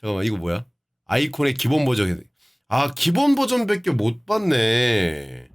잠깐만 이거 뭐야? 아이콘의 기본 버전. 아 기본 버전밖에 못 봤네.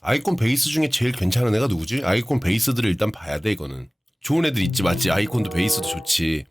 아이콘 베이스 중에 제일 괜찮은 애가 누구지? 아이콘 베이스들을 일단 봐야 돼 이거는. 좋은 애들 있지 맞지? 아이콘도 베이스도 좋지.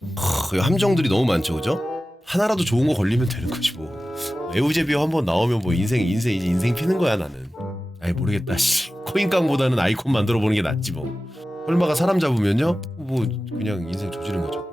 크, 함정들이 너무 많죠, 그죠? 하나라도 좋은 거 걸리면 되는 거지 뭐. 에우제비어 한번 나오면 뭐 인생 인생 이제 인생 피는 거야 나는. 아이 모르겠다 씨. 코인깡보다는 아이콘 만들어 보는 게 낫지 뭐. 설마가 사람 잡으면요? 뭐 그냥 인생 조지는 거죠.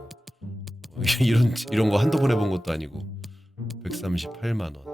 어, 이런 이런 거 한두 번 해본 것도 아니고 138만 원.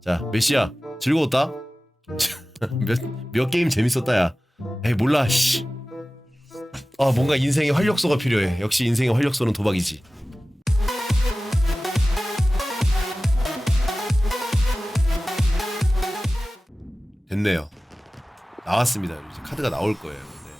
자 메시야 즐거웠다. 몇 몇 게임 재밌었다 야. 에이 몰라 씨. 아 뭔가 인생에 활력소가 필요해. 역시 인생의 활력소는 도박이지. 됐네요. 나왔습니다. 이제 카드가 나올 거예요. 네.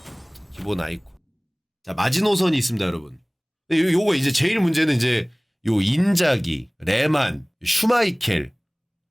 기본 아이콘. 자 마지노선이 있습니다, 여러분. 요, 요거 이제 제일 문제는 이제 요 인자기, 레만, 슈마이켈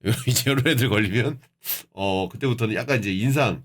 이제 이런 애들 걸리면 어 그때부터는 약간 이제 인상,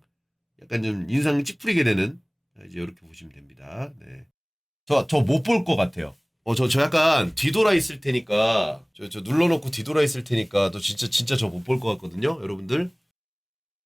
약간 좀 인상 찌푸리게 되는 이제 이렇게 보시면 됩니다. 네. 저 저 못 볼 것 같아요. 어 저 저 약간 뒤돌아 있을 테니까 저 저 눌러놓고 뒤돌아 있을 테니까 또 진짜 진짜 저 못 볼 것 같거든요, 여러분들.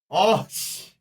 아, 씨.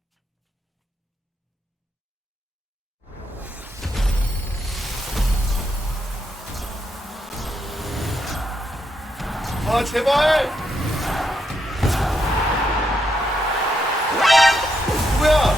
아 제발! 누구야?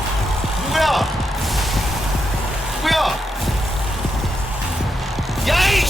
누구야? 누구야? 야이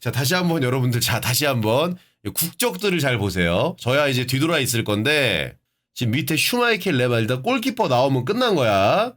개자 다시 한번 여러분들 자 다시 한번 국적들을 잘 보세요. 저야 이제 뒤돌아 있을 건데 지금 밑에 슈마이켈 레발다 골키퍼 나오면 끝난 거야.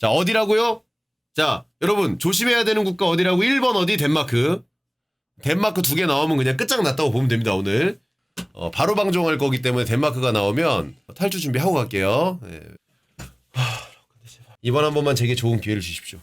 자 어디라고요? 자, 여러분 조심해야 되는 국가 어디라고? 1번 어디? 덴마크. 덴마크 두 개 나오면 그냥 끝장났다고 보면 됩니다, 오늘. 어, 바로 방종할 거기 때문에 덴마크가 나오면 탈주 준비하고 갈게요. 네. 하, 이번 한 번만 제게 좋은 기회를 주십시오.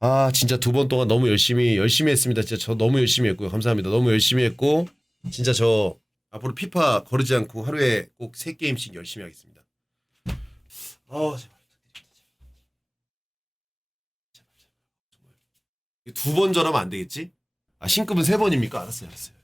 아, 진짜 두 번 동안 너무 열심히 열심히 했습니다. 진짜 저 너무 열심히 했고요. 감사합니다. 너무 열심히 했고 진짜 저 앞으로 피파 거르지 않고 하루에 꼭세 게임씩 열심히 하겠습니다. 아, 제 두 번 전하면 안 되겠지? 아 신급은 세 번입니까? 알았어요, 알았어요.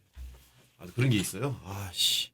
아 그런 게 있어요. 아 씨,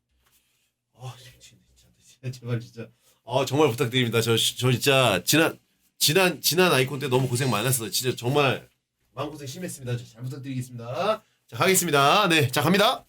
아 진짜, 진짜 제발 진짜. 아 정말 부탁드립니다. 저, 저 진짜 지난 지난 지난 아이콘 때 너무 고생 많았어요. 진짜 정말 마음 고생 심했습니다. 저잘 부탁드리겠습니다. 자 가겠습니다. 네, 자 갑니다.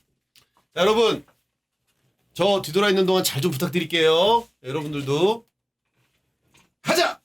자 여러분, 저 뒤돌아 있는 동안 잘 좀 부탁드릴게요. 여러분들도 가자.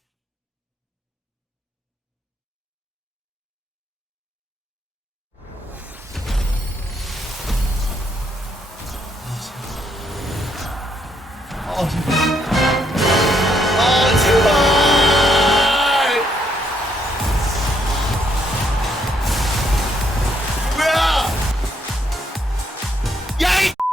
아, 제발.